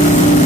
you